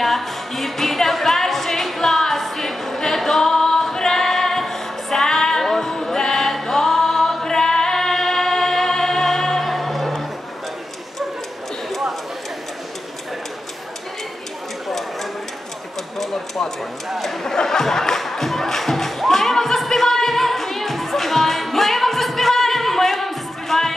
щастя, і піде в перший клас, і буде добре, все буде добре. Типа долар падає.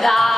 that.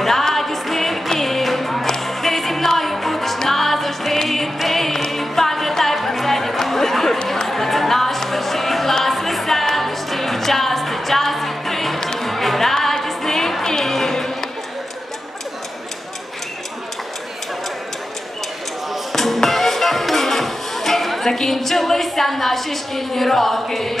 закінчилися наші шкільні роки,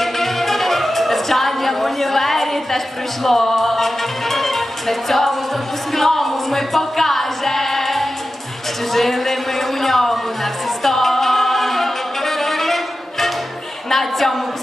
навчання в універі теж прийшло. На цьому допускному ми покажем, що жили ми у ньому на всі сто. На цьому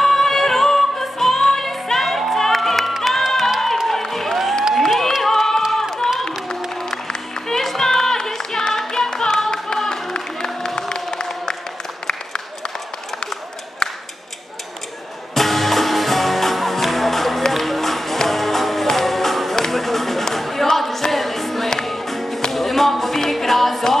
Grazie.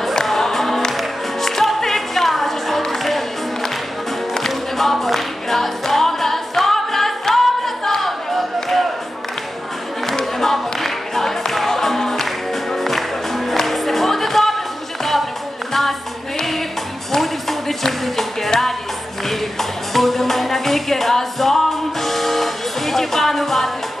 тільки панувати.